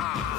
Ah!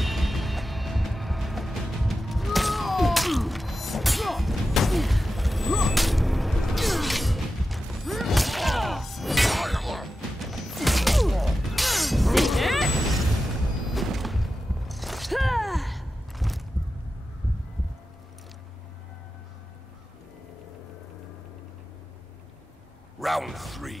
Round three.